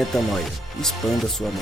Metanoia. Expanda sua mente.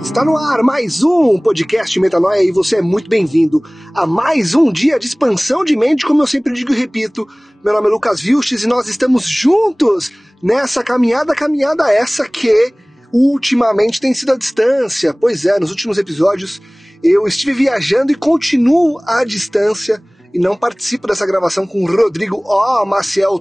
Está no ar mais um podcast Metanoia e você é muito bem-vindo a mais um dia de expansão de mente, como eu sempre digo e repito. Meu nome é Lucas Vilches e nós estamos juntos nessa caminhada, caminhada essa que ultimamente tem sido a distância. Pois é, nos últimos episódios eu estive viajando e continuo à distância e não participo dessa gravação com Rodrigo O. Maciel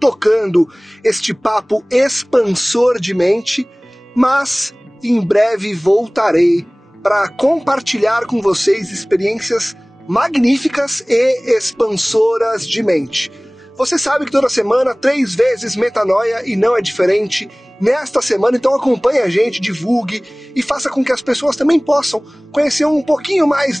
tocando este papo expansor de mente, mas em breve voltarei para compartilhar com vocês experiências magníficas e expansoras de mente. Você sabe que toda semana, três vezes metanoia e não é diferente nesta semana, então acompanhe a gente, divulgue e faça com que as pessoas também possam conhecer um pouquinho mais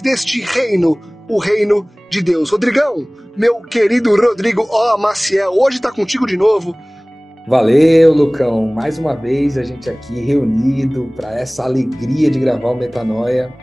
deste reino, o reino de Deus. Rodrigão, meu querido Rodrigo O. Maciel, hoje está contigo de novo. Valeu, Lucão. Mais uma vez a gente aqui reunido para essa alegria de gravar o Metanoia.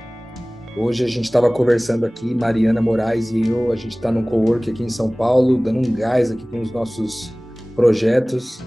Hoje a gente estava conversando aqui, Mariana Moraes e eu, a gente está num co-work aqui em São Paulo, dando um gás aqui com os nossos projetos.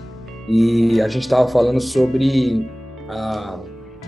E a gente estava falando sobre a,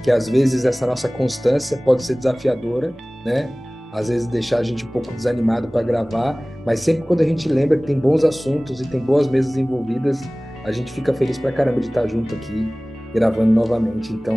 que às vezes essa nossa constância pode ser desafiadora, né? Às vezes deixar a gente um pouco desanimado para gravar, mas sempre quando a gente lembra que tem bons assuntos e tem boas mesas envolvidas, a gente fica feliz para caramba de estar junto aqui, gravando novamente. Então,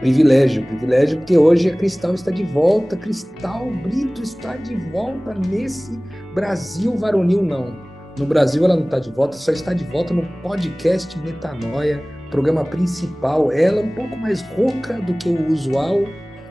privilégio, privilégio, porque hoje a Cristal está de volta, Cristal Brito está de volta nesse Brasil varonil, não. No Brasil ela não está de volta, só está de volta no podcast Metanoia, programa principal. Ela é um pouco mais rouca do que o usual,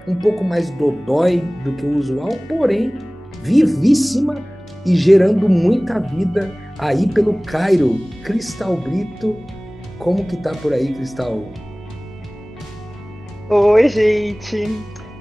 um pouco mais dodói do que o usual, porém vivíssima e gerando muita vida aí pelo Cairo. Cristal Brito, como que tá por aí, Cristal? Oi, gente.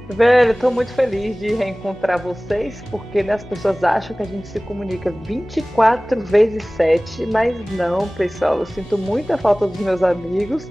Velho, tô muito feliz de reencontrar vocês, porque né, as pessoas acham que a gente se comunica 24 vezes 7, mas não, pessoal, eu sinto muita falta dos meus amigos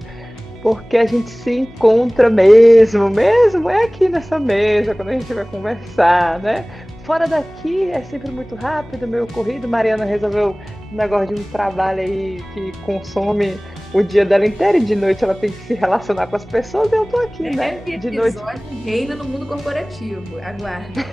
porque a gente se encontra mesmo, mesmo é aqui nessa mesa, quando a gente vai conversar, né? Fora daqui é sempre muito rápido, meio corrido. Mariana resolveu um negócio de um trabalho aí que consome o dia dela inteiro e de noite ela tem que se relacionar com as pessoas e eu tô aqui, é, né? De noite. reina no mundo corporativo. Aguarde.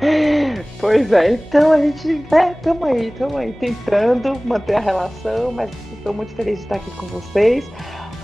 pois é, então a gente, é, tamo aí, tamo aí, tentando manter a relação, mas estou muito feliz de estar aqui com vocês.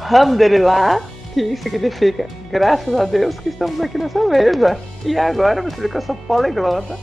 Alhamdulillah, que significa graças a Deus que estamos aqui nessa mesa. E agora, meu filho, que eu sou poliglota,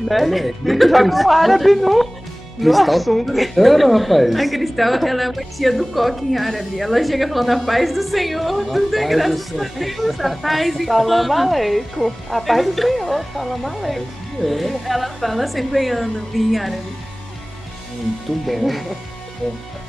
né? E joga o árabe no, no Cristal assunto. Tá rapaz. A Cristal, ela é uma tia do coque em árabe. Ela chega falando a paz do Senhor, a tudo é graças a Deus, a paz e Salam aleikum. A paz do Senhor, salam aleikum. Ela fala sempre em árabe. Muito bom.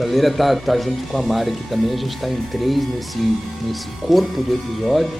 A Leira tá, tá junto com a Mari aqui também. A gente está em três nesse, nesse corpo do episódio.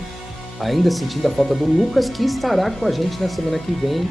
Ainda sentindo a falta do Lucas, que estará com a gente na semana que vem,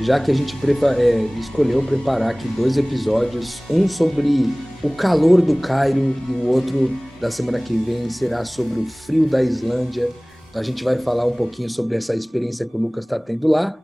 já que a gente é, escolheu preparar aqui dois episódios, um sobre o calor do Cairo e o outro da semana que vem será sobre o frio da Islândia. Então a gente vai falar um pouquinho sobre essa experiência que o Lucas está tendo lá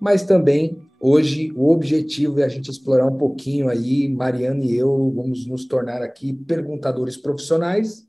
mas também hoje o objetivo é a gente explorar um pouquinho aí, Mariana e eu vamos nos tornar aqui perguntadores profissionais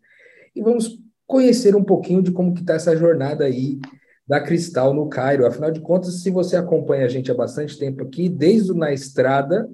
e vamos conhecer um pouquinho de como que está essa jornada aí da Cristal no Cairo. Afinal de contas, se você acompanha a gente há bastante tempo aqui, desde o Na Estrada,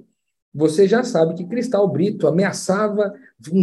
você já sabe que Cristal Brito ameaçava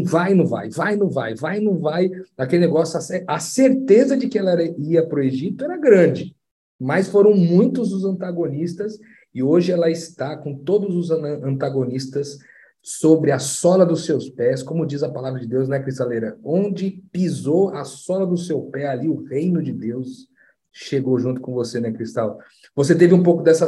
vai, não vai, vai, não vai, vai, não vai. Aquele negócio, a certeza de que ela ia para o Egito era grande. Mas foram muitos os antagonistas e hoje ela está com todos os antagonistas sobre a sola dos seus pés, como diz a palavra de Deus, né, Cristaleira? Onde pisou a sola do seu pé, ali o reino de Deus chegou junto com você, né, Cristal? Você teve um pouco dessa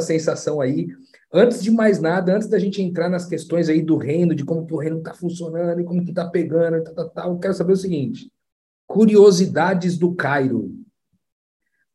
sensação aí. Antes de mais nada, antes da gente entrar nas questões aí do reino, de como que o reino está funcionando e como que está pegando, tá, eu quero saber o seguinte: curiosidades do Cairo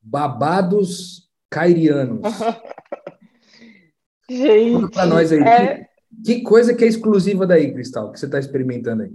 babados cairianos. Gente, para nós aí. É... Que, que, coisa que é exclusiva daí, Cristal, que você está experimentando aí?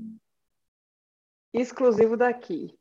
Exclusivo daqui.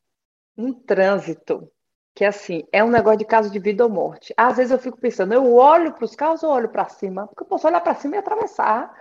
Um trânsito que assim, é um negócio de caso de vida ou morte. Às vezes eu fico pensando, eu olho para os carros ou olho para cima? Porque eu posso olhar para cima e atravessar.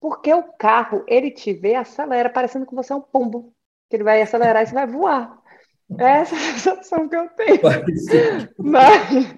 Porque o carro, ele te vê, acelera, parecendo que você é um pombo. Que ele vai acelerar e você vai voar. É essa a sensação que eu tenho. Mas...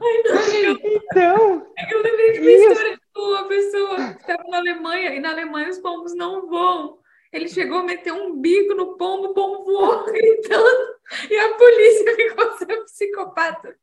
Ai, não, eu, Então, eu lembrei de uma Isso. história de uma pessoa que estava na Alemanha e na Alemanha os pombos não voam. Ele chegou a meter um bico no pombo, o pombo voou gritando e a polícia ficou sendo psicopata.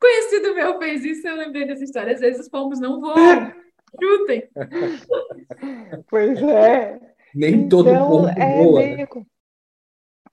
Conhecido meu fez isso, eu lembrei dessa história. Às vezes os pombos não voam. Chutem. pois é. Nem todo Então, pombo é voa. né? meio,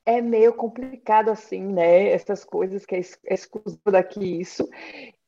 é meio complicado assim, né? Essas coisas que é é exclusivo daqui isso.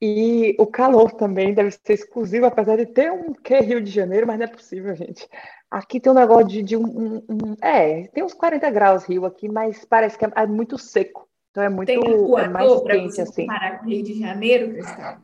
E o calor também deve ser exclusivo, apesar de ter um que é Rio de Janeiro, mas não é possível, gente. Aqui tem um negócio de, de um, um- um- É, tem uns 40 graus Rio aqui, mas parece que é, é muito seco. Então é muito Tem é mais quente, assim. comparar com o Rio de Janeiro, Cristal?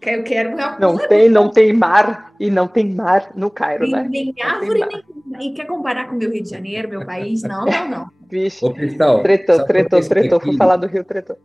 Que eu quero uma Não tem, não tem mar, e não tem mar no Cairo, nem, né? nem Não tem árvore, mar. nem... E quer comparar com o meu Rio de Janeiro, meu país? Não, não, não. Vixe, Ô, Cristal, tretou, tretou, tretou. Fui falar do Rio, tretou.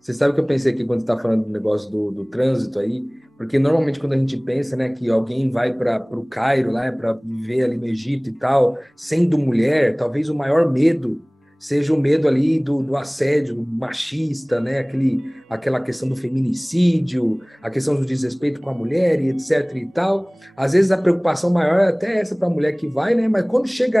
Você sabe o que eu pensei aqui quando você está falando do negócio do, do trânsito aí? Porque normalmente quando a gente pensa, né, que alguém vai para o Cairo, lá, para viver ali no Egito e tal, sendo mulher, talvez o maior medo seja o medo ali do, do assédio machista, né, aquele, aquela questão do feminicídio, a questão do desrespeito com a mulher e etc e tal. Às vezes a preocupação maior é até essa para a mulher que vai, né, mas quando chega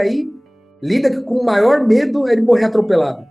aí, lida com o maior medo é de morrer atropelado.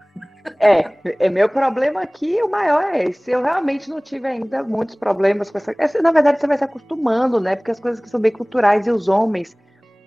É, é meu problema aqui, o maior é esse. Eu realmente não tive ainda muitos problemas com essa. essa na verdade, você vai se acostumando, né? Porque as coisas que são bem culturais e os homens,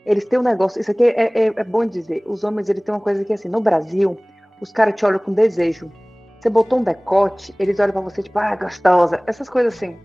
eles têm um negócio. Isso aqui é, é, é bom dizer. Os homens, eles têm uma coisa que assim, no Brasil, os caras te olham com desejo. Você botou um decote, eles olham pra você tipo, ah, gostosa. Essas coisas assim.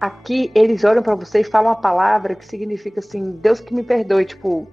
Aqui, eles olham pra você e falam uma palavra que significa assim, Deus que me perdoe, tipo,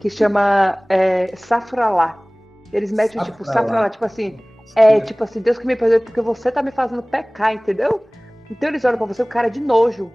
que chama é, safralá. Eles metem tipo Safralá. safralá, tipo assim, é, tipo assim, Deus que me perdoe porque você tá me fazendo pecar, entendeu? Então eles olham pra você, o cara é de nojo.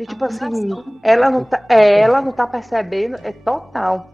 De tipo assim, Acusação. ela não tá, é, ela não tá percebendo, é total.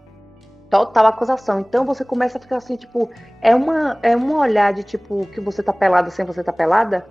Total acusação. Então você começa a ficar assim, tipo, é uma é um olhar de tipo que você tá pelada sem você tá pelada.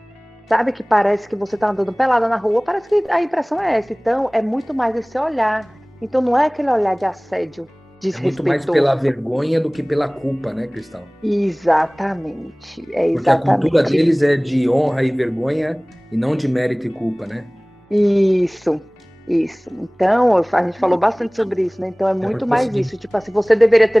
Sabe que parece que você tá andando pelada na rua, parece que a impressão é essa. Então é muito mais esse olhar. Então não é aquele olhar de assédio, É muito mais pela vergonha do que pela culpa, né, Cristal? Exatamente. É Porque a exatamente. cultura deles é de honra e vergonha e não de mérito e culpa, né? Isso, isso. Então, a gente falou bastante sobre isso, né? Então é muito porque é mais seguinte- isso. Tipo assim, você deveria ter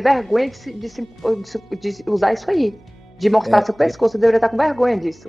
vergonha de, se- de se- de se- de usar isso aí. De mostrar É, seu pescoço, você deveria estar com vergonha disso.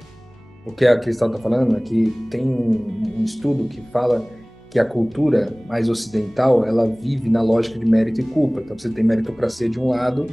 O que a Cristal está falando é que tem um, um estudo que fala que a cultura mais ocidental ela vive na lógica de mérito e culpa. Então você tem meritocracia de um lado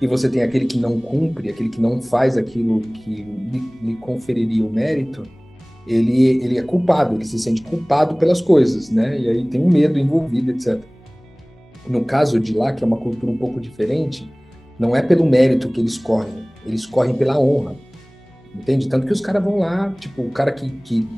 e você tem aquele que não cumpre, aquele que não faz aquilo que lhe, lhe conferiria o mérito. Ele, ele é culpado, ele se sente culpado pelas coisas, né? E aí tem um medo envolvido, etc. No caso de lá, que é uma cultura um pouco diferente, não é pelo mérito que eles correm, eles correm pela honra. Entende? Tanto que os caras vão lá, tipo, o cara que, que,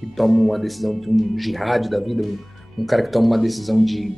que toma uma decisão de um jihad da vida, um, um cara que toma uma decisão de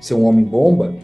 ser um homem-bomba,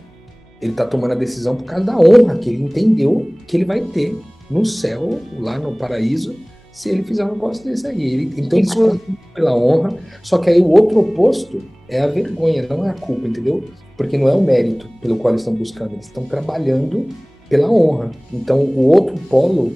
ele tá tomando a decisão por causa da honra que ele entendeu que ele vai ter no céu, lá no paraíso, se ele fizer um negócio desse aí. Ele, então Inclu- pela honra, só que aí o outro oposto é a vergonha, não é a culpa, entendeu? Porque não é o mérito pelo qual eles estão buscando, eles estão trabalhando pela honra. Então o outro polo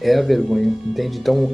é a vergonha, entende? Então,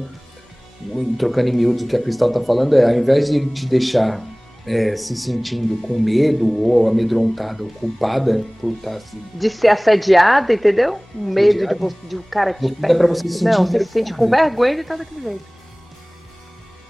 trocando em miúdos, o que a Cristal está falando é, ao invés de te deixar é, se sentindo com medo ou amedrontada ou culpada por estar se... De ser assediada, entendeu? Um medo de, Assediada. de um cara que é para você se Não, você se sente com vergonha de estar daquele jeito.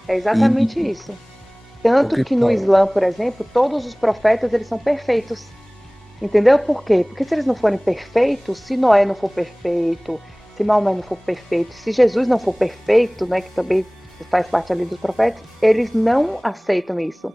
É exatamente E- isso. Tanto O que no Islã, por exemplo, todos os profetas eles são perfeitos. Entendeu por quê? Porque se eles não forem perfeitos, se Noé não for perfeito, se Maomé não for perfeito, se Jesus não for perfeito, né, que também faz parte ali dos profetas, eles não aceitam isso.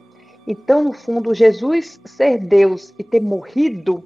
Então, no fundo, Jesus ser Deus e ter morrido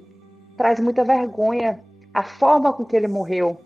traz muita vergonha. A forma com que ele morreu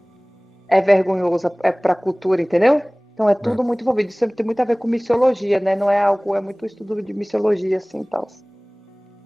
é vergonhosa é para a cultura, entendeu? Então é tudo muito envolvido. Isso tem muito a ver com missiologia, né? Não é algo, é muito estudo de missiologia assim, tal.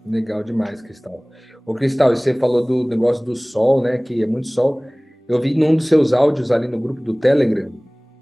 Legal demais, Cristal. Ô, Cristal, você falou do negócio do sol, né? Que é muito sol. Eu vi num dos seus áudios ali no grupo do Telegram.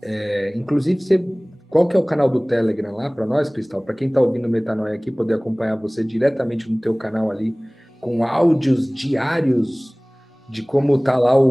É, inclusive, você, qual que é o canal do Telegram lá para nós, Cristal? Para quem está ouvindo o Metanoia aqui, poder acompanhar você diretamente no teu canal ali, com áudios diários de como tá lá o,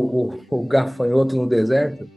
o, o gafanhoto no deserto.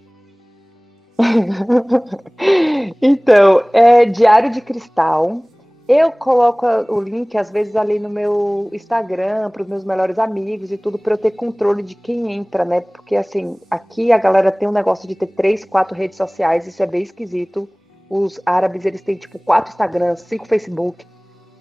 então, é Diário de Cristal. Eu coloco o link, às vezes, ali no meu Instagram, para os meus melhores amigos e tudo, para eu ter controle de quem entra, né? Porque, assim, aqui a galera tem um negócio de ter três, quatro redes sociais, isso é bem esquisito. Os árabes, eles têm, tipo, quatro Instagrams, cinco Facebook,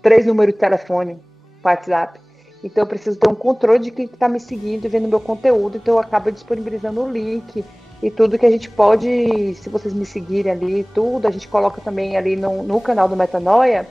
três números de telefone, WhatsApp. Então, eu preciso ter um controle de quem está me seguindo e vendo meu conteúdo, então eu acabo disponibilizando o link e tudo que a gente pode, se vocês me seguirem ali, tudo, a gente coloca também ali no, no canal do Metanoia,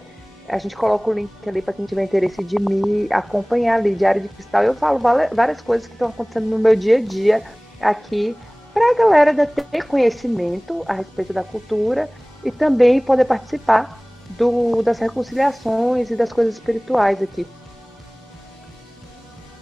a gente coloca o link ali para quem tiver interesse de me acompanhar ali, Diário de Cristal. Eu falo várias coisas que estão acontecendo no meu dia a dia aqui, para a galera ter conhecimento a respeito da cultura e também poder participar do, das reconciliações e das coisas espirituais aqui.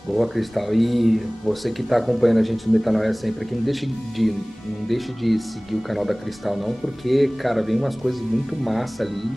Boa, Cristal. E você que está acompanhando a gente no Metanoia sempre aqui, não deixe, de, não deixe de seguir o canal da Cristal, não, porque, cara, vem umas coisas muito massa ali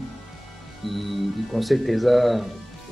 e, e com certeza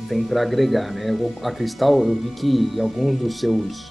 vem para agregar, né? A Cristal, eu vi que em alguns dos seus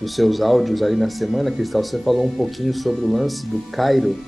dos seus áudios aí na semana, Cristal, você falou um pouquinho sobre o lance do Cairo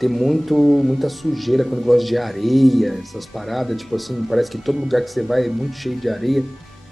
ter muito muita sujeira quando gosta de areia, essas paradas, tipo assim, parece que todo lugar que você vai é muito cheio de areia.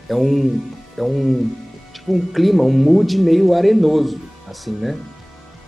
É um é um tipo um clima, um mood meio arenoso, assim, né?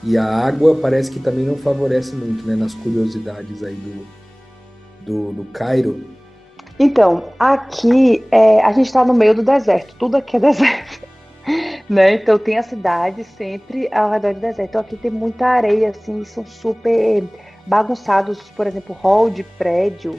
E a água parece que também não favorece muito, né, nas curiosidades aí do do, do Cairo? Então, aqui é, a gente está no meio do deserto, tudo aqui é deserto. Né? Então tem a cidade sempre ao redor do deserto. Então aqui tem muita areia, assim, são super bagunçados, por exemplo, hall de prédio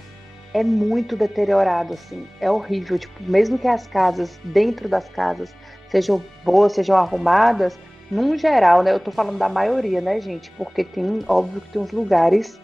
é muito deteriorado, assim, é horrível. Tipo, mesmo que as casas, dentro das casas, sejam boas, sejam arrumadas, num geral, né? Eu tô falando da maioria, né, gente? Porque tem, óbvio que tem uns lugares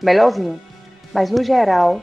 melhorzinho. Mas no geral,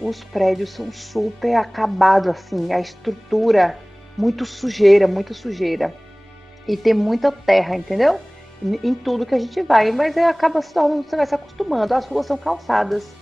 os prédios são super acabados assim, a estrutura muito sujeira, muita sujeira. E tem muita terra, entendeu? Em, tudo que a gente vai, mas é, acaba se tornando, você vai se acostumando. As ruas são calçadas.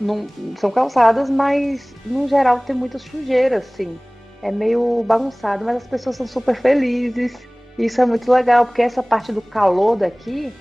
Não, são calçadas, mas no geral tem muita sujeira, assim. É meio bagunçado, mas as pessoas são super felizes. Isso é muito legal, porque essa parte do calor daqui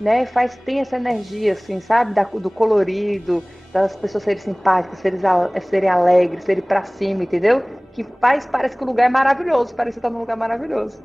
né, faz tem essa energia, assim, sabe, da, do colorido, das pessoas serem simpáticas, serem, alegres, serem para cima, entendeu? Que faz, parece que o lugar é maravilhoso, parece estar num lugar maravilhoso.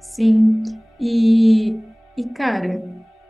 Sim, e, e cara,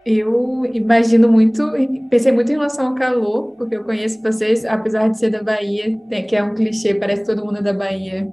eu imagino muito, pensei muito em relação ao calor, porque eu conheço vocês, apesar de ser da Bahia, que é um clichê, parece todo mundo da Bahia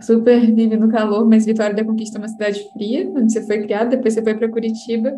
super vive no calor, mas Vitória da Conquista é uma cidade fria, onde você foi criado, depois você foi para Curitiba,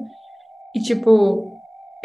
e tipo,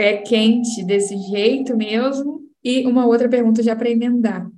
é quente desse jeito mesmo. E uma outra pergunta já para emendar.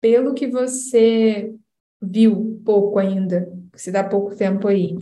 Pelo que você viu pouco ainda, se dá pouco tempo aí,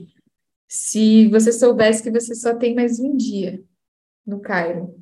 se você soubesse que você só tem mais um dia no Cairo,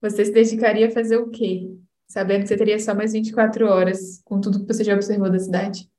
você se dedicaria a fazer o quê? Sabendo que você teria só mais 24 horas com tudo que você já observou da cidade?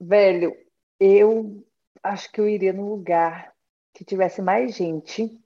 Velho, eu acho que eu iria num lugar que tivesse mais gente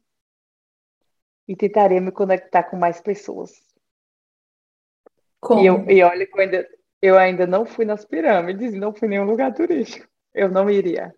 e tentaria me conectar com mais pessoas. Como? E, eu, e olha que eu ainda, eu ainda não fui nas pirâmides e não fui em nenhum lugar turístico. Eu não iria.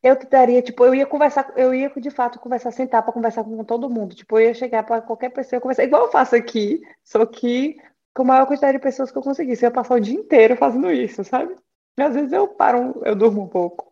Eu tentaria, tipo, eu ia conversar, eu ia de fato conversar, sentar para conversar com todo mundo. Tipo, eu ia chegar para qualquer pessoa conversar, igual eu faço aqui, só que com a maior quantidade de pessoas que eu conseguisse. Eu ia passar o dia inteiro fazendo isso, sabe? Às vezes eu paro, eu durmo um pouco.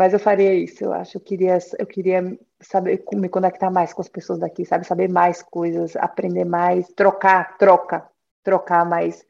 Mas eu faria isso, eu acho. Eu queria, eu queria saber me conectar mais com as pessoas daqui, sabe? Saber mais coisas, aprender mais, trocar, troca, trocar mais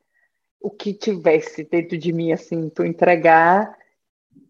o que tivesse dentro de mim, assim, tu entregar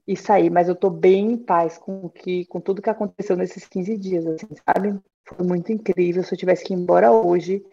e sair. Mas eu tô bem em paz com o que, com tudo que aconteceu nesses 15 dias, assim, sabe? Foi muito incrível. Se eu tivesse que ir embora hoje,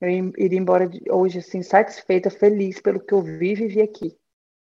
eu iria embora hoje, assim, satisfeita, feliz pelo que eu vi e vivi aqui.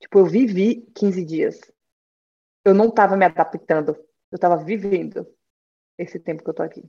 Tipo, eu vivi 15 dias. Eu não estava me adaptando, eu estava vivendo esse tempo que eu tô aqui.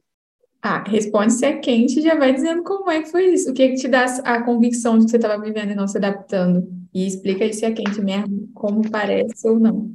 Ah, responde se é quente e já vai dizendo como é que foi isso. O que, é que te dá a convicção de que você estava vivendo e não se adaptando? E explica aí se é quente mesmo, como parece ou não.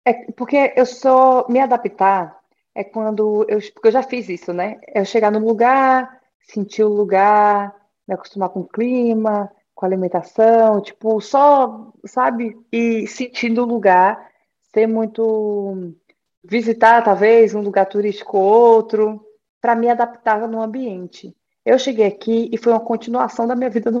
É porque eu sou me adaptar é quando eu, porque eu já fiz isso, né? Eu chegar no lugar, sentir o lugar, me acostumar com o clima, com a alimentação, tipo, só, sabe? E sentindo o lugar, ser muito visitar talvez um lugar turístico ou outro, para me adaptar no ambiente. Eu cheguei aqui e foi uma continuação da minha vida no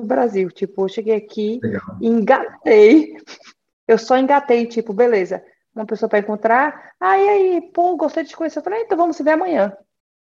Brasil. Tipo, eu cheguei aqui, Legal. engatei. Eu só engatei, tipo, beleza, uma pessoa para encontrar. Aí, ah, aí, pô, gostei de te conhecer. Eu falei, então vamos se ver amanhã.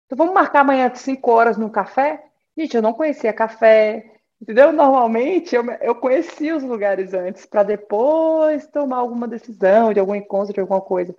Então vamos marcar amanhã às 5 horas no café? Gente, eu não conhecia café, entendeu? Normalmente eu, eu conhecia os lugares antes, para depois tomar alguma decisão de algum encontro, de alguma coisa.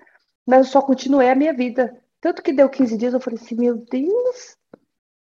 Mas eu só continuei a minha vida. Tanto que deu 15 dias, eu falei assim, meu Deus,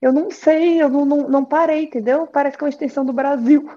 eu não sei, eu não, não, não parei, entendeu? Parece que é uma extensão do Brasil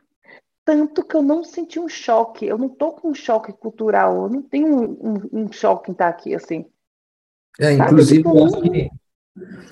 tanto que eu não senti um choque. Eu não tô com um choque cultural, eu não tenho um, um, um choque em estar aqui assim. É, inclusive, tipo, eu,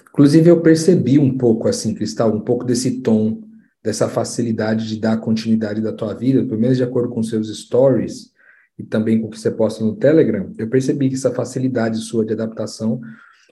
inclusive eu percebi um pouco assim, Cristal, um pouco desse tom, dessa facilidade de dar continuidade da tua vida, pelo menos de acordo com seus stories e também com o que você posta no Telegram, eu percebi que essa facilidade sua de adaptação,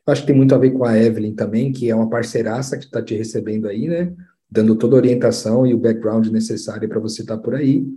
acho que tem muito a ver com a Evelyn também, que é uma parceiraça que está te recebendo aí, né? dando toda a orientação e o background necessário para você estar tá por aí.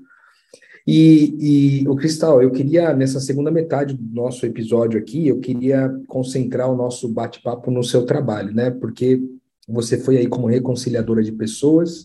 E, o Cristal, eu queria, nessa segunda metade do nosso episódio aqui, eu queria concentrar o nosso bate-papo no seu trabalho, né? Porque você foi aí como reconciliadora de pessoas.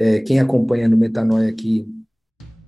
É, quem acompanha no Metanoia aqui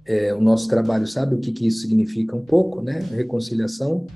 é, o nosso trabalho sabe o que, que isso significa um pouco, né? Reconciliação.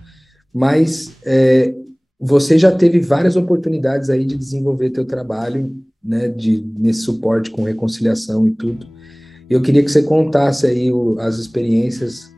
Mas é, você já teve várias oportunidades aí de desenvolver teu trabalho né, de, nesse suporte com reconciliação e tudo. Eu queria que você contasse aí o, as experiências,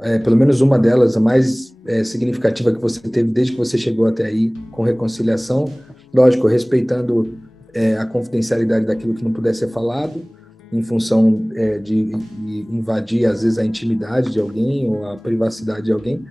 é, pelo menos uma delas, a mais é, significativa que você teve desde que você chegou até aí com reconciliação, lógico, respeitando é, a confidencialidade daquilo que não puder ser falado, em função é, de, de invadir, às vezes, a intimidade de alguém ou a privacidade de alguém,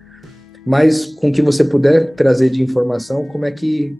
mas com o que você puder trazer de informação, como é que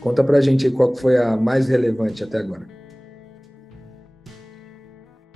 Conta pra gente qual foi a mais relevante até agora.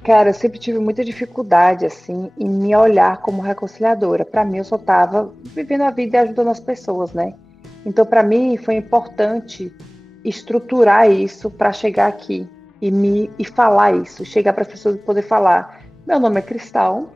Cara, eu sempre tive muita dificuldade, assim, em me olhar como reconciliadora. Para mim, eu só tava vivendo a vida e ajudando as pessoas, né? Então, para mim, foi importante estruturar isso para chegar aqui e me e falar isso, chegar para as pessoas poder falar. Meu nome é Cristal,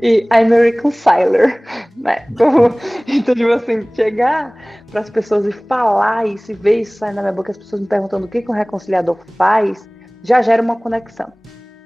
e I'm a reconciler, né? Então, tipo assim, chegar para as pessoas e falar isso e ver isso sair na minha boca, as pessoas me perguntando o que, que um reconciliador faz, já gera uma conexão.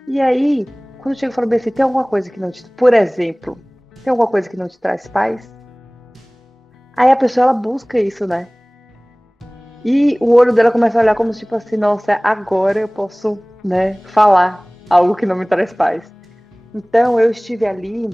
E aí, quando eu chego e falo assim, tem alguma coisa que não te. Por exemplo, tem alguma coisa que não te traz paz? Aí a pessoa ela busca isso, né? E o olho dela começa a olhar como tipo assim, nossa, agora eu posso, né, falar algo que não me traz paz. Então eu estive ali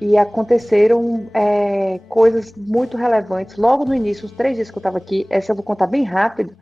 e aconteceram é, coisas muito relevantes. Logo no início, os três dias que eu estava aqui, essa eu vou contar bem rápido,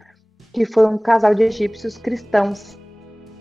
que foi um casal de egípcios cristãos.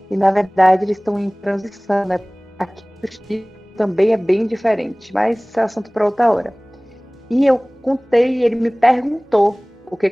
E na verdade eles estão em transição, né? Aqui também é bem diferente, mas é assunto para outra hora. E eu contei e ele me perguntou o que,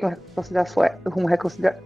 um, reconciliador,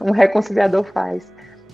um, um reconciliador faz.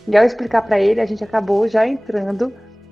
E ao explicar para ele, a gente acabou já entrando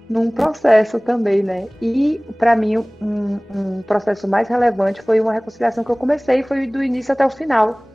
num processo também, né? E para mim um, um, processo mais relevante foi uma reconciliação que eu comecei, foi do início até o final,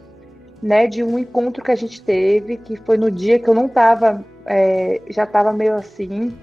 né? De um encontro que a gente teve, que foi no dia que eu não tava, é, já tava meio assim,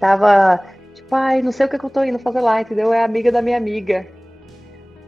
tava tipo, ai, não sei o que, que eu tô indo fazer lá, entendeu? É amiga da minha amiga.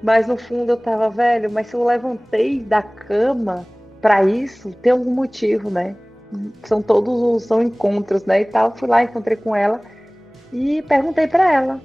Mas no fundo eu tava, velho, mas se eu levantei da cama para isso, tem algum motivo, né? são todos são encontros, né, e tal. Fui lá, encontrei com ela e perguntei para ela.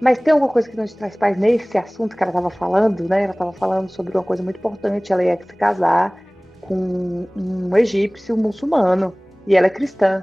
Mas tem alguma coisa que não te traz paz nesse assunto que ela estava falando, né? Ela estava falando sobre uma coisa muito importante. Ela ia se casar com um egípcio muçulmano e ela é cristã.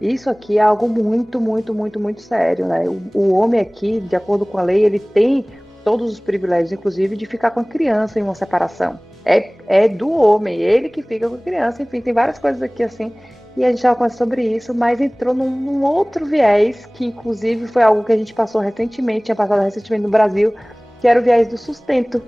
Isso aqui é algo muito, muito, muito, muito sério, né? O, o homem aqui, de acordo com a lei, ele tem todos os privilégios, inclusive de ficar com a criança em uma separação é, é do homem, ele que fica com a criança, enfim, tem várias coisas aqui assim. E a gente já conversou sobre isso, mas entrou num, num, outro viés, que inclusive foi algo que a gente passou recentemente, tinha passado recentemente no Brasil, que era o viés do sustento.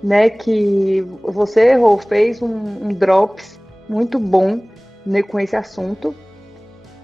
né, que você errou, fez um, um drops muito bom né, com esse assunto.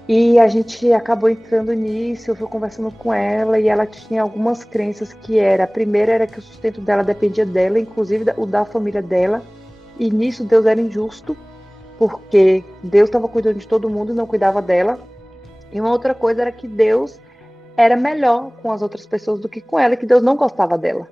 E a gente acabou entrando nisso, eu fui conversando com ela e ela tinha algumas crenças que era, a primeira era que o sustento dela dependia dela, inclusive o da família dela, e nisso Deus era injusto, porque Deus estava cuidando de todo mundo e não cuidava dela. E uma outra coisa era que Deus era melhor com as outras pessoas do que com ela, que Deus não gostava dela.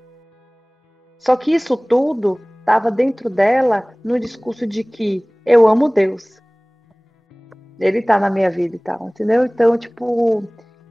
Só que isso tudo estava dentro dela no discurso de que eu amo Deus. Ele está na minha vida e tal, entendeu? Então, tipo,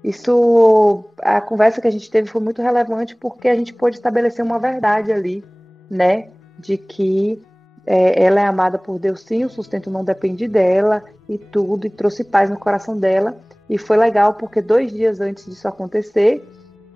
isso a conversa que a gente teve foi muito relevante porque a gente pôde estabelecer uma verdade ali, né, de que é, ela é amada por Deus sim, o sustento não depende dela e tudo, e trouxe paz no coração dela. E foi legal porque dois dias antes disso acontecer,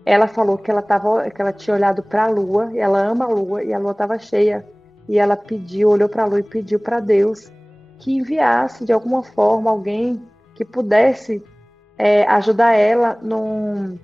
ela falou que ela, tava, que ela tinha olhado para a lua, ela ama a lua, e a lua estava cheia. E ela pediu, olhou para a lua e pediu para Deus que enviasse de alguma forma alguém que pudesse é, ajudar ela num,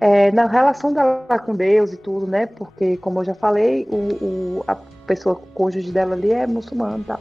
é, na relação dela com Deus e tudo, né? Porque, como eu já falei, o, o, a pessoa o cônjuge dela ali é muçulmano, tá?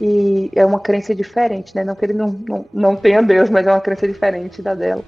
E é uma crença diferente, né? Não que ele não, não, não tenha Deus, mas é uma crença diferente da dela.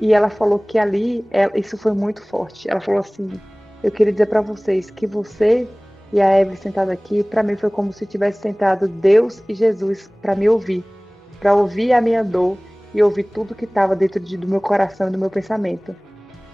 E ela falou que ali, ela, isso foi muito forte. Ela falou assim: Eu queria dizer para vocês que você e a Eve sentada aqui, para mim foi como se tivesse sentado Deus e Jesus para me ouvir, para ouvir a minha dor e ouvir tudo que estava dentro de, do meu coração e do meu pensamento.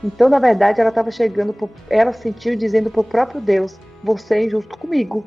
Então, na verdade, ela estava chegando, pro, ela sentiu dizendo para o próprio Deus: Você é injusto comigo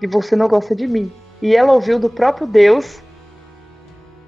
e você não gosta de mim. E ela ouviu do próprio Deus: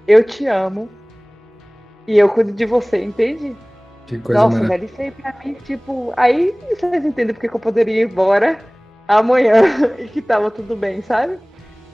Eu te amo e eu cuido de você, entende? Que coisa Nossa, velho, isso aí pra mim, tipo, aí vocês entendem porque que eu poderia ir embora amanhã e que tava tudo bem, sabe?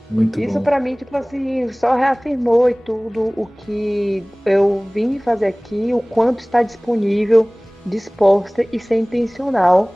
Muito Isso para mim, tipo assim, só reafirmou e tudo o que eu vim fazer aqui, o quanto está disponível, disposta e ser intencional,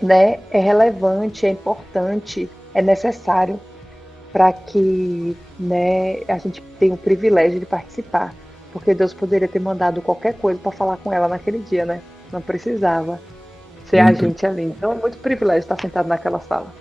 né? É relevante, é importante, é necessário para que, né, a gente tenha o privilégio de participar, porque Deus poderia ter mandado qualquer coisa para falar com ela naquele dia, né? Não precisava ser Muito. a gente ali. Então é muito privilégio estar sentado naquela sala.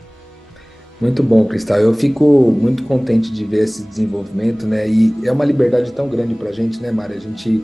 Muito bom, Cristal. Eu fico muito contente de ver esse desenvolvimento, né? E é uma liberdade tão grande para a gente, né, Mari? A gente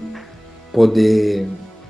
poder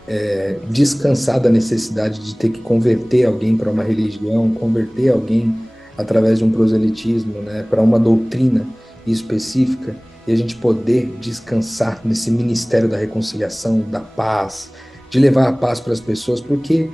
é, descansar da necessidade de ter que converter alguém para uma religião, converter alguém através de um proselitismo, né, para uma doutrina específica, e a gente poder descansar nesse ministério da reconciliação, da paz, de levar a paz para as pessoas, porque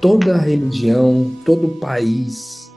toda religião, todo país,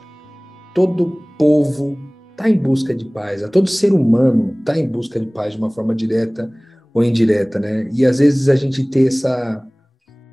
todo povo está em busca de paz, todo ser humano está em busca de paz de uma forma direta ou indireta, né? E às vezes a gente ter essa,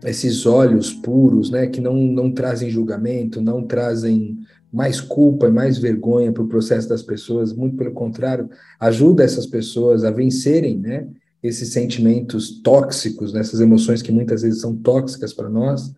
esses olhos puros, né, que não, não trazem julgamento, não trazem mais culpa e mais vergonha para o processo das pessoas, muito pelo contrário, ajuda essas pessoas a vencerem, né, esses sentimentos tóxicos, né, emoções que muitas vezes são tóxicas para nós,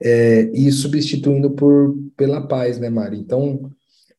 é, e substituindo por pela paz, né, Mari? Então,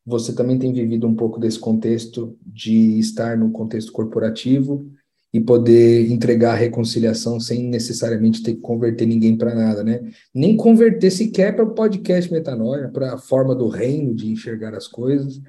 você também tem vivido um pouco desse contexto de estar no contexto corporativo e poder entregar a reconciliação sem necessariamente ter que converter ninguém para nada, né? Nem converter sequer para o podcast Metanoia, para a forma do reino de enxergar as coisas,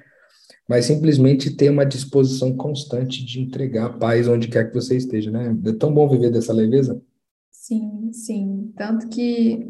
mas simplesmente ter uma disposição constante de entregar a paz onde quer que você esteja, né? É tão bom viver dessa leveza. Sim, sim. Tanto que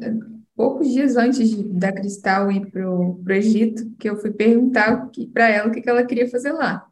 poucos dias antes de, da Cristal ir para o Egito, que eu fui perguntar para ela o que, que ela queria fazer lá,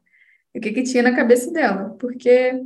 o que, que tinha na cabeça dela, porque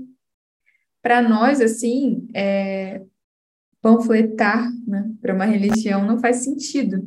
para nós, assim, é, panfletar né, para uma religião não faz sentido.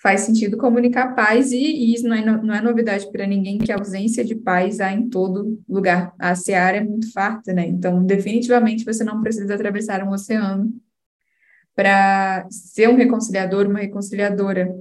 Faz sentido comunicar paz, e, e isso não é, não é novidade para ninguém que a ausência de paz há em todo lugar. A seara é muito farta, né? Então, definitivamente, você não precisa atravessar um oceano para ser um reconciliador, uma reconciliadora.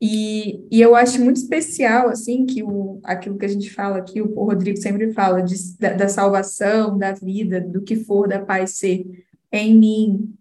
E, e eu acho muito especial, assim, que o, aquilo que a gente fala aqui, o, Rodrigo sempre fala de, da, da, salvação, da vida, do que for da paz ser em mim,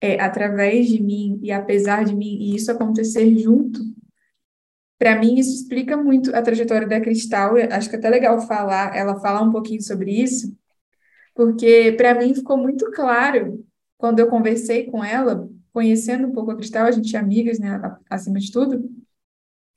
é, através de mim e apesar de mim, e isso acontecer junto. Para mim, isso explica muito a trajetória da Cristal. Acho que é até legal falar, ela falar um pouquinho sobre isso, porque para mim ficou muito claro quando eu conversei com ela conhecendo um pouco a Cristal, a gente é amigas, né, acima de tudo,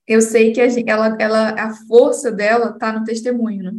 eu sei que a, ela, ela, a força dela está no testemunho, né?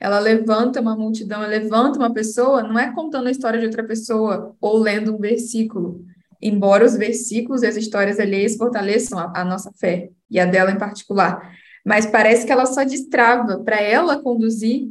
Ela levanta uma multidão, ela levanta uma pessoa, não é contando a história de outra pessoa ou lendo um versículo, embora os versículos e as histórias alheias fortaleçam a, a nossa fé, e a dela em particular. Mas parece que ela só destrava para ela conduzir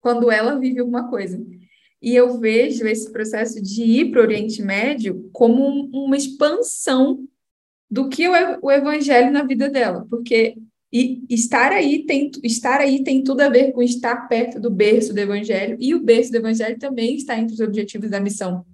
quando ela vive alguma coisa. E eu vejo esse processo de ir para o Oriente Médio como um, uma expansão do que o, evangelho na vida dela, porque estar aí tem estar aí tem tudo a ver com estar perto do berço do evangelho e o berço do evangelho também está entre os objetivos da missão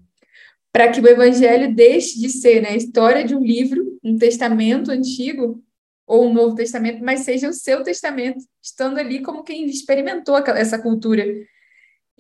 para que o evangelho deixe de ser né, a história de um livro, um testamento antigo ou um novo testamento, mas seja o seu testamento, estando ali como quem experimentou essa cultura.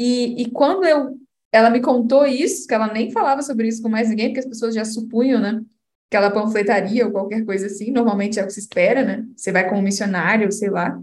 E, e quando eu, ela me contou isso, que ela nem falava sobre isso com mais ninguém, porque as pessoas já supunham, né? Que ela panfletaria ou qualquer coisa assim, normalmente é o que se espera, né? Você vai como missionário, sei lá.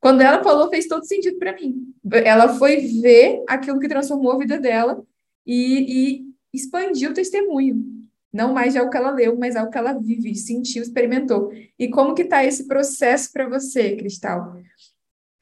Quando ela falou, fez todo sentido para mim. Ela foi ver aquilo que transformou a vida dela e, e expandir o testemunho. Não mais é o que ela leu, mas é o que ela vive, sentiu, experimentou. E como que está esse processo para você, Cristal?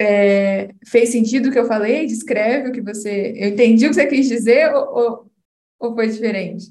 É, fez sentido o que eu falei? Descreve o que você... Eu entendi o que você quis dizer ou, ou, ou foi diferente?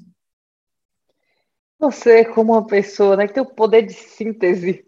Você, como uma pessoa né, que tem o poder de síntese,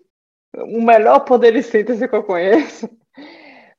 o melhor poder de síntese que eu conheço,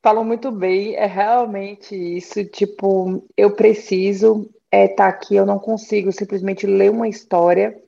falou muito bem. É realmente isso. Tipo, eu preciso é, tá aqui, eu não consigo simplesmente ler uma história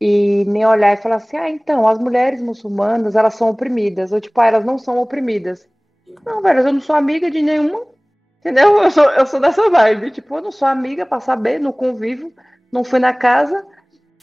e nem olhar e falar assim, ah, então, as mulheres muçulmanas, elas são oprimidas, ou tipo, ah, elas não são oprimidas. Não, velho, eu não sou amiga de nenhuma, entendeu? Eu sou, eu sou dessa vibe, tipo, eu não sou amiga para saber, não convivo, não fui na casa,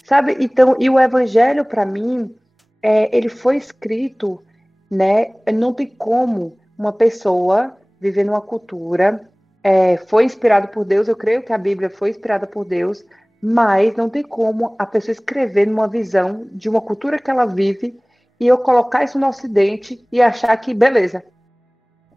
sabe? Então, e o evangelho, para mim, é, ele foi escrito, né? Não tem como uma pessoa viver numa cultura é, foi inspirado por Deus, eu creio que a Bíblia foi inspirada por Deus, mas não tem como a pessoa escrever numa visão de uma cultura que ela vive e eu colocar isso no Ocidente e achar que, beleza,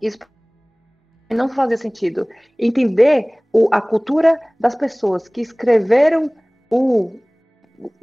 isso não fazia sentido. Entender o, a cultura das pessoas que escreveram o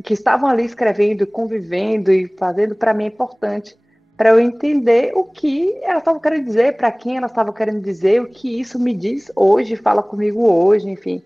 que estavam ali escrevendo, convivendo e fazendo, para mim é importante para eu entender o que elas estavam querendo dizer, para quem elas estavam querendo dizer, o que isso me diz hoje, fala comigo hoje, enfim.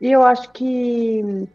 E eu acho que.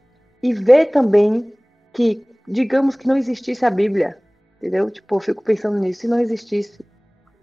E ver também que, digamos que não existisse a Bíblia, entendeu? Tipo, eu fico pensando nisso, se não existisse,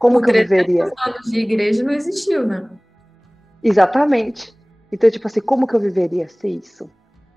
como que eu viveria? anos de igreja não existiu, né? Exatamente. Então, tipo assim, como que eu viveria sem isso?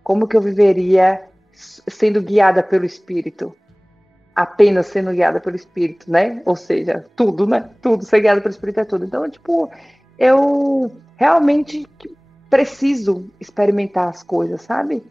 Como que eu viveria sendo guiada pelo Espírito? apenas sendo guiada pelo Espírito, né? Ou seja, tudo, né? Tudo, ser guiada pelo Espírito é tudo. Então, tipo, eu realmente preciso experimentar as coisas, sabe?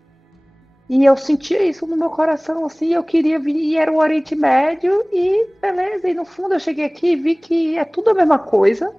E eu sentia isso no meu coração, assim, eu queria vir, e era o Oriente Médio, e beleza, e no fundo eu cheguei aqui e vi que é tudo a mesma coisa.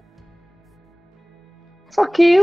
Só que,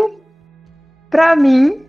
para mim,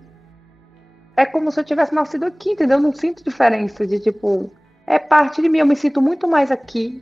é como se eu tivesse nascido aqui, entendeu? Eu não sinto diferença de, tipo, é parte de mim. Eu me sinto muito mais aqui,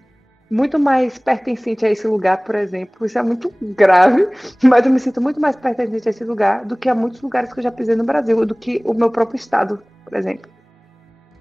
muito mais pertencente a esse lugar, por exemplo. Isso é muito grave, mas eu me sinto muito mais pertencente a esse lugar do que a muitos lugares que eu já pisei no Brasil, do que o meu próprio estado, por exemplo.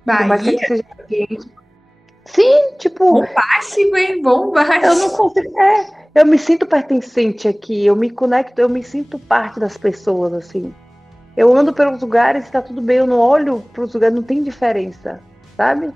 Bahia? Seja... Sim, tipo. Bombástico, hein? Bombástico. Eu não consigo. É, eu me sinto pertencente aqui, eu me conecto, eu me sinto parte das pessoas, assim. Eu ando pelos lugares e tá tudo bem, eu não olho para os lugares, não tem diferença, sabe?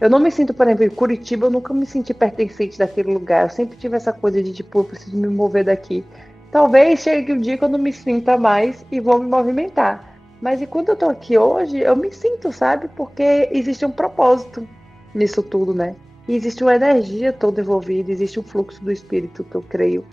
Eu não me sinto, por exemplo, em Curitiba, eu nunca me senti pertencente daquele lugar. Eu sempre tive essa coisa de, tipo, eu preciso me mover daqui. Talvez chegue um dia que eu não me sinta mais e vou me movimentar. Mas e quando eu tô aqui hoje, eu me sinto, sabe? Porque existe um propósito nisso tudo, né? E existe uma energia toda envolvida, existe um fluxo do espírito que eu creio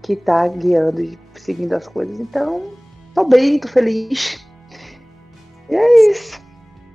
que tá guiando e seguindo as coisas. Então, tô bem, tô feliz. E é isso.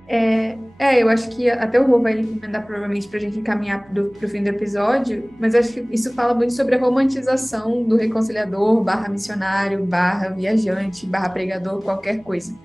É, é, eu acho que até o Rô vai emendar provavelmente para a gente encaminhar para o fim do episódio, mas acho que isso fala muito sobre a romantização do reconciliador, barra missionário, barra viajante, barra pregador, qualquer coisa.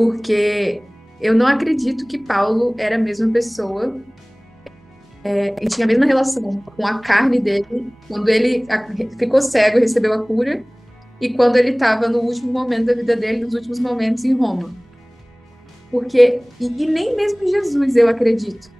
Porque eu não acredito que Paulo era a mesma pessoa é, e tinha a mesma relação com a carne dele quando ele ficou cego e recebeu a cura e quando ele estava no último momento da vida dele, nos últimos momentos em Roma Porque, e, e nem mesmo Jesus, eu acredito.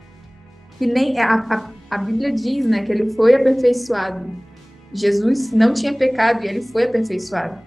Que nem a, a, a Bíblia diz, né, que ele foi aperfeiçoado. Jesus não tinha pecado e ele foi aperfeiçoado.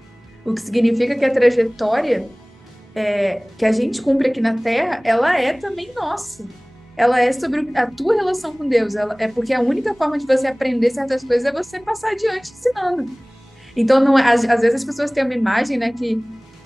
O que significa que a trajetória é, que a gente cumpre aqui na Terra, ela é também nossa. Ela é sobre a tua relação com Deus. Ela, é porque a única forma de você aprender certas coisas é você passar adiante ensinando. Então, não é, às, às vezes as pessoas têm uma imagem, né, que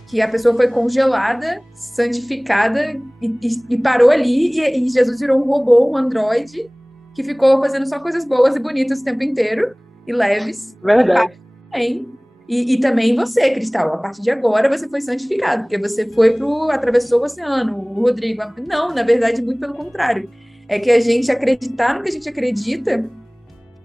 que a pessoa foi congelada, santificada e, e, e parou ali e, e, Jesus virou um robô, um androide que ficou fazendo só coisas boas e bonitas o tempo inteiro e leves. Verdade. Também. E, e também você, Cristal, a partir de agora você foi santificado, porque você foi pro atravessou o oceano, o Rodrigo. Não, na verdade, muito pelo contrário. É que a gente acreditar no que a gente acredita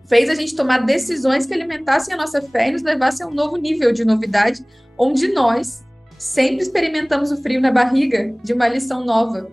fez a gente tomar decisões que alimentassem a nossa fé e nos levassem a um novo nível de novidade, onde nós sempre experimentamos o frio na barriga de uma lição nova.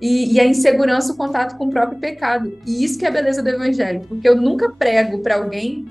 E, e, a insegurança, o contato com o próprio pecado. E isso que é a beleza do evangelho, porque eu nunca prego para alguém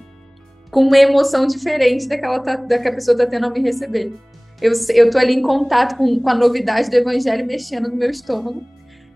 com uma emoção diferente daquela tá, da que a pessoa está tendo ao me receber. Eu, eu tô ali em contato com, com a novidade do evangelho mexendo no meu estômago,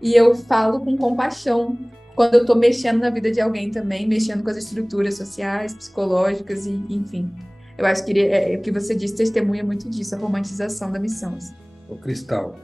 e eu falo com compaixão quando eu estou mexendo na vida de alguém também, mexendo com as estruturas sociais, psicológicas e enfim eu acho que é, é, o que você disse testemunha muito disso, a romantização da missão. Assim. O Cristal,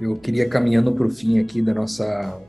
eu queria caminhando para o fim aqui da nossa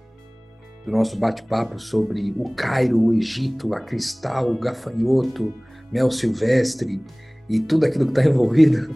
do nosso bate-papo sobre o Cairo, o Egito, a Cristal, o gafanhoto, mel silvestre e tudo aquilo que está envolvido.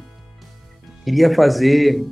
Queria fazer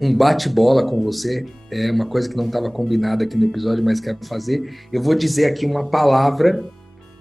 um bate-bola com você. É uma coisa que não estava combinada aqui no episódio, mas quero fazer. Eu vou dizer aqui uma palavra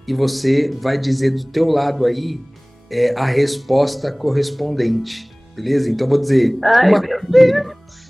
e você vai dizer do teu lado aí é, a resposta correspondente, beleza? Então eu vou dizer Ai, uma meu Deus.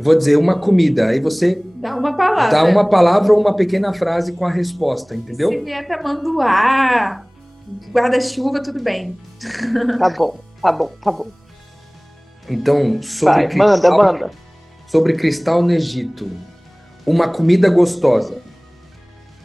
Eu vou dizer uma comida, aí você dá uma palavra, dá uma palavra ou uma pequena frase com a resposta, entendeu? Se vier tamanduá, guarda-chuva, tudo bem. Tá bom, tá bom, tá bom. Então, sobre Vai, cristal, manda, manda. Sobre cristal no Egito, uma comida gostosa.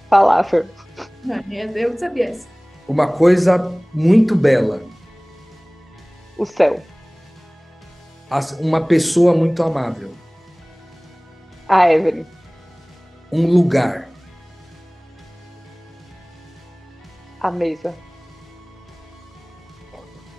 Falafel. Eu sabia essa. Uma coisa muito bela. O céu. Uma pessoa muito amável. A Evelyn. Um lugar. A mesa.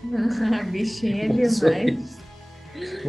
Bichinha é demais.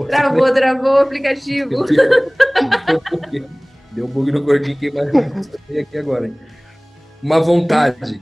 Travou, travou o aplicativo. Deu bug no gordinho que vai aqui agora. Hein? uma vontade.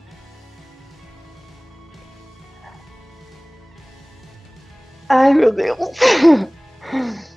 Ai, meu Deus.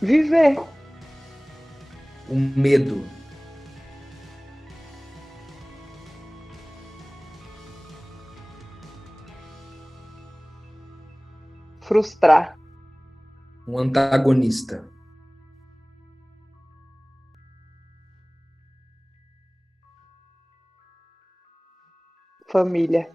Viver. Um medo. Frustrar. Um antagonista. Família.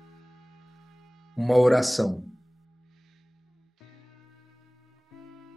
Uma oração.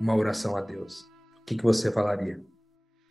Uma oração a Deus. O que, que você falaria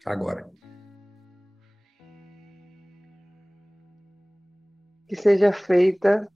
agora? Que seja feita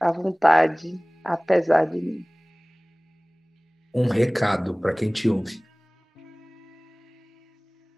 a vontade, apesar de mim. Um recado para quem te ouve.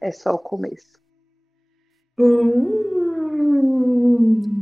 É só o começo. Hum.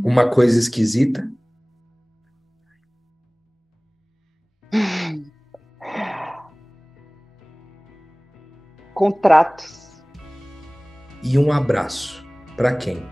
Uma coisa esquisita? Contratos. E um abraço. Para quem?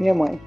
Minha mãe.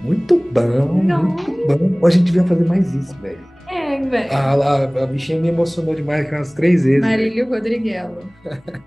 Muito bom, Não. muito bom. A gente devia fazer mais isso, velho. É, velho. A, a, a, bichinha me emocionou demais umas três vezes. Marílio Rodriguelo.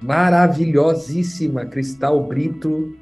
Maravilhosíssima, Cristal Brito.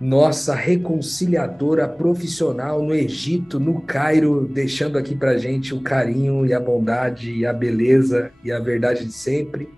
Nossa reconciliadora profissional no Egito, no Cairo, deixando aqui pra gente o carinho e a bondade e a beleza e a verdade de sempre.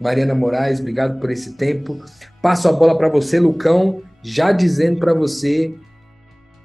Mariana Moraes, obrigado por esse tempo. Passo a bola para você, Lucão, já dizendo para você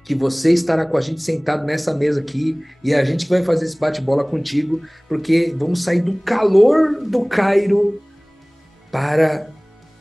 que você estará com a gente sentado nessa mesa aqui e a gente vai fazer esse bate-bola contigo, porque vamos sair do calor do Cairo para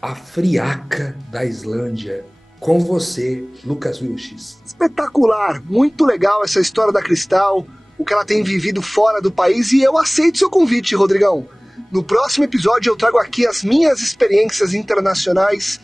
a friaca da Islândia com você, Lucas Wilches. Espetacular, muito legal essa história da Cristal, o que ela tem vivido fora do país e eu aceito seu convite, Rodrigão. No próximo episódio eu trago aqui as minhas experiências internacionais,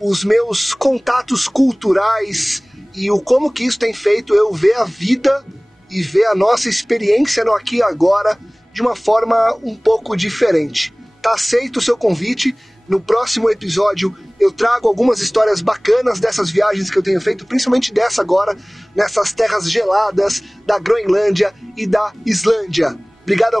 os meus contatos culturais e o como que isso tem feito eu ver a vida e ver a nossa experiência no aqui e agora de uma forma um pouco diferente. Tá aceito o seu convite. No próximo episódio eu trago algumas histórias bacanas dessas viagens que eu tenho feito, principalmente dessa agora, nessas terras geladas da Groenlândia e da Islândia. Obrigado a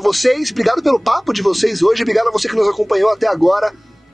vocês, obrigado pelo papo de vocês hoje, obrigado a você que nos acompanhou até agora.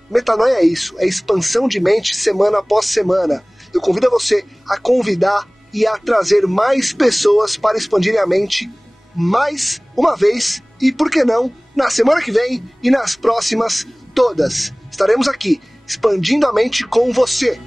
Metanoia é isso, é expansão de mente semana após semana. Eu convido você a convidar e a trazer mais pessoas para expandirem a mente mais uma vez e, por que não, na semana que vem e nas próximas todas. Estaremos aqui expandindo a mente com você.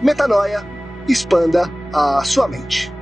Metanoia, expanda a sua mente.